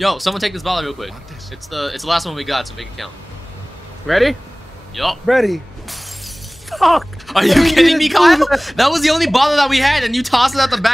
Yo, someone take this bottle real quick. It's the it's the last one we got, so make it count. Ready? Yup. Ready. Fuck. Are you kidding me, Kyle? that. That was the only bottle that we had, and you tossed it at the back